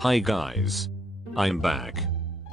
Hi guys. I'm back.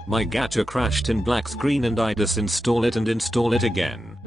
My gacha crashed in black screen and I disinstall it and install it again.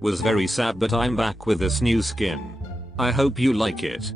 Was very sad but I'm back with this new skin. I hope you like it.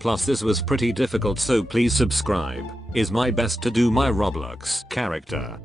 Plus this was pretty difficult so please subscribe. Is my best to do my Roblox character.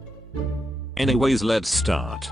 Anyways let's start.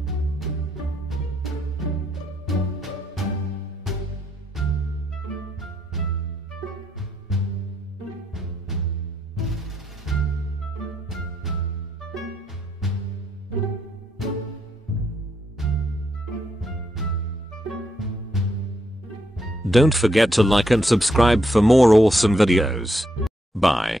Don't forget to like and subscribe for more awesome videos. Bye.